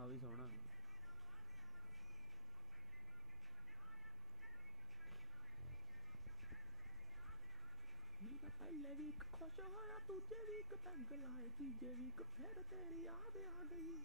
ਆ ਵੀ ਸੋਹਣਾ। ਨੀ ਪਹਿਲੇ ਵੀ ਖੁਸ਼ ਹੋਇਆ, ਦੂਜੇ ਵੀ ਇੱਕ ਲਾਏ, ਤੀਜੇ ਵੀ ਇੱਕ ਤੇਰੀ ਯਾਦ ਆ ਗਈ।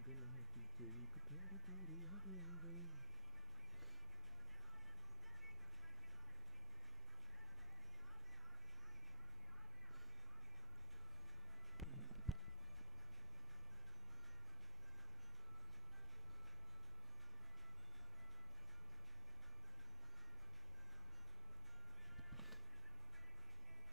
I'm gonna make you. do you could play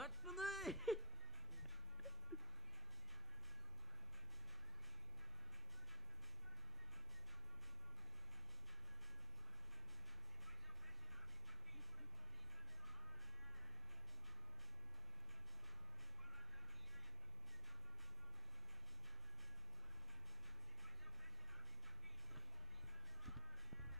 Godfather!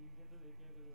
얘기해드려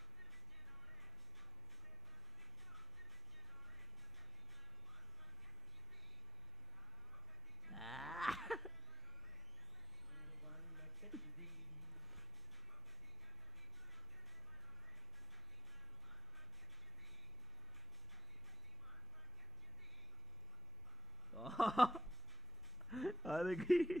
ਆ ਦੇਖੀ।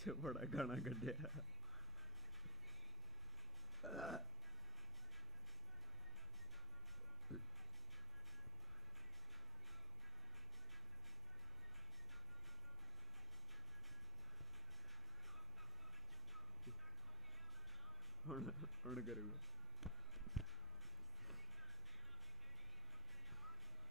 ചെപ്പട കാണാൻ കണ്ടിയാ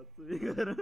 ਬਸ ਵੀ ਕਰ।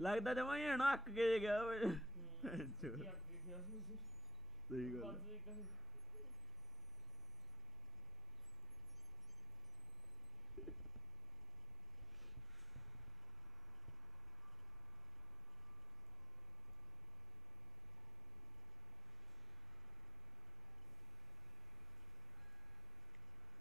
ਲੱਗਦਾ ਜਮਾ ਹੀ ਹਣਾ ਅੱਕ ਕੇ ਗਿਆ ਓਏ ਸਹੀ ਗੱਲ।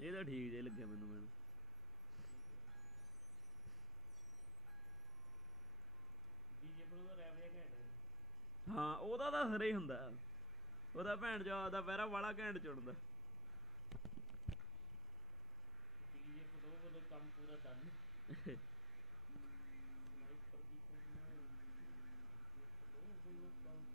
ਇਹ ਤਾਂ ਠੀਕ ਜੇ ਲੱਗਿਆ ਮੈਨੂੰ ਮੈਨੂੰ। ਹਾਂ। ਉਹਦਾ ਤਾਂ ਸਰੇ ਹੁੰਦਾ। ਉਹਦਾ ਭੈਣ ਜੋ ਦਾ ਪਹਿਰਾ ਵਾਲਾ ਘੈਂਟ ਚੁਣਦਾ।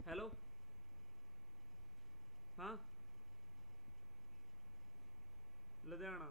Hello? Ludhiana.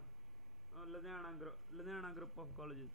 Uh, Ludhiana, Ludhiana group of colleges.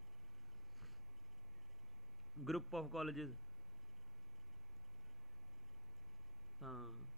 Group of colleges. हाँ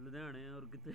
लुधियाने और कितने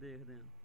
देखते हैं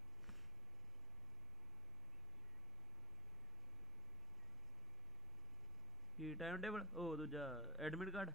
ਕੀ ਟਾਈਮ ਟੇਬਲ ਉਹ ਦੂਜਾ ਐਡਮਿਟ ਕਾਰਡ